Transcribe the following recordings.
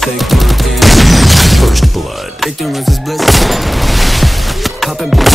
take my hand. First blood. Ignorance is bliss. Poppin' bliss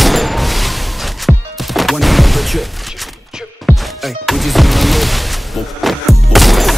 One hell trip? Hey, we just wanna live Whoa,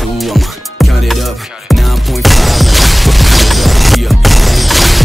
whoa, I'ma count it up. 9.5 Yeah,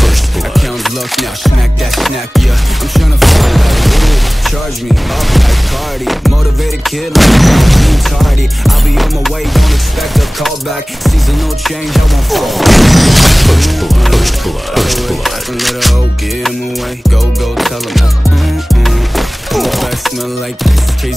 first blood. I count luck now, smack that snack, yeah. I'm tryna find like, ooh, charge me up like Cardi. Motivated kid like Team Tardy. I'll be on my way, don't expect a callback. Seasonal change, I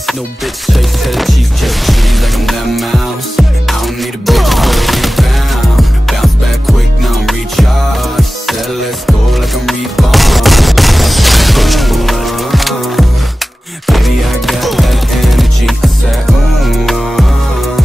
Chase no bitch, chase head cheese Just cheese like I'm that mouse. I don't need a bitch for a rebound Bounce back quick, now I'm recharged. Said let's go like I'm reborn. Uh, Baby, I got that energy. I said, ooh, uh,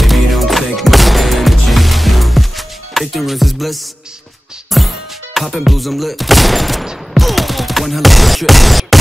Baby, don't take my energy, no Ignorance is bliss. Poppin' blues, I'm lit. One hell of a trip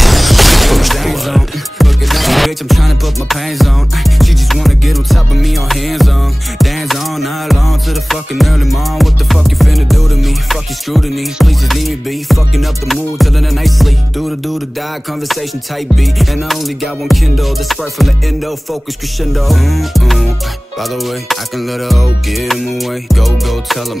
bitch, I'm tryna put my pains on. She just wanna get on top of me on hands on. Dance on, not long to the fucking early morn. What the fuck you finna do to me? Fuck your scrutiny Please just leave me be. Fucking up the mood till the night sleep. Do the do the die, conversation type B And I only got one Kindle. The spark from the endo, focus crescendo. Mm-mm. By the way, I can let a hoe get him away Go, go, tell him.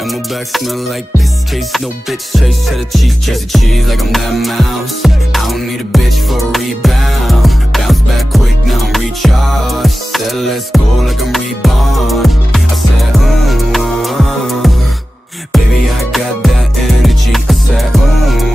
And my back smell like this Chase no bitch, chase cheddar cheese. Chase the cheese like I'm that don't let's go like I'm reborn. I said, ooh. Baby, I got that energy. I said, ooh.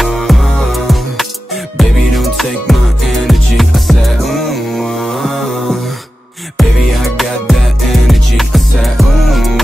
Baby, don't take my energy. I said, ooh. Baby, I got that energy. I said, ooh,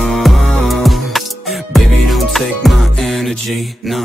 Baby, don't take my energy, no.